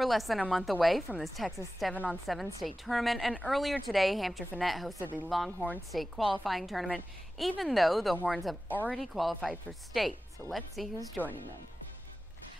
We're less than a month away from this Texas 7 on 7 state tournament, and earlier today, Hamshire-Fannett hosted the Longhorn State qualifying tournament, even though the Horns have already qualified for state. So let's see who's joining them.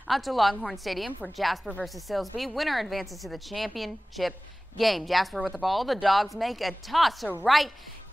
Out to Longhorn Stadium for Jasper versus Silsbee. Winner advances to the championship game. Jasper with the ball. The Dogs make a toss to right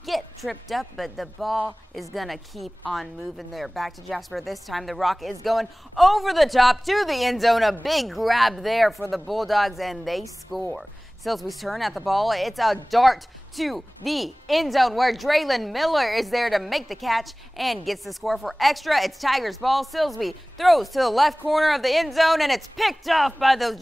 get tripped up, but the ball is going to keep on moving there. Back to Jasper this time. The Rock is going over the top to the end zone. A big grab there for the Bulldogs, and they score. Silsbee's turn at the ball. It's a dart to the end zone where Draylon Miller is there to make the catch and gets the score for extra. It's Tigers ball. Silsbee throws to the left corner of the end zone and it's picked off by those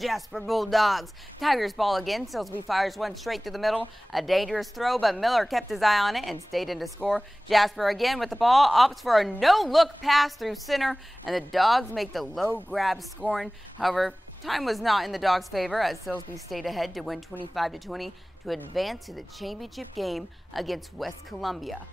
Jasper Bulldogs. Tigers ball again. Silsbee fires one straight through the middle. A dangerous throw, but Miller kept his eye on it and stayed in to score. Jasper again with the ball opts for a no-look pass through center and the Dogs make the low grab scoring. However, Time was not in the Dogs' favor as Silsbee stayed ahead to win 25 to 20 to advance to the championship game against West Columbia.